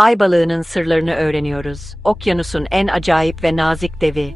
Ay balığının sırlarını öğreniyoruz. Okyanusun en acayip ve nazik devi.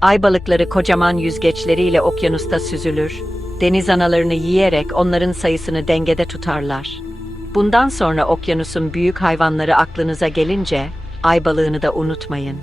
Ay balıkları kocaman yüzgeçleriyle okyanusta süzülür. Deniz analarını yiyerek onların sayısını dengede tutarlar. Bundan sonra okyanusun büyük hayvanları aklınıza gelince ay balığını da unutmayın.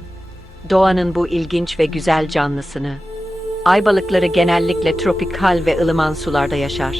Doğanın bu ilginç ve güzel canlısını. Ay balıkları genellikle tropikal ve ılıman sularda yaşar.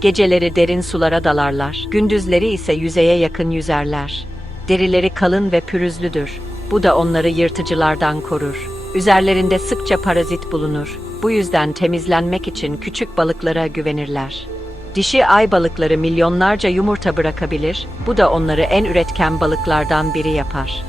Geceleri derin sulara dalarlar, gündüzleri ise yüzeye yakın yüzerler. Derileri kalın ve pürüzlüdür. Bu da onları yırtıcılardan korur. Üzerlerinde sıkça parazit bulunur. Bu yüzden temizlenmek için küçük balıklara güvenirler. Dişi ay balıkları milyonlarca yumurta bırakabilir. Bu da onları en üretken balıklardan biri yapar.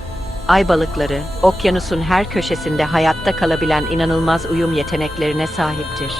Ay balıkları, okyanusun her köşesinde hayatta kalabilen inanılmaz uyum yeteneklerine sahiptir.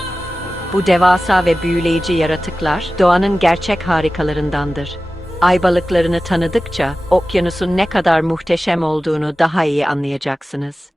Bu devasa ve büyüleyici yaratıklar doğanın gerçek harikalarındandır. Ay balıklarını tanıdıkça okyanusun ne kadar muhteşem olduğunu daha iyi anlayacaksınız.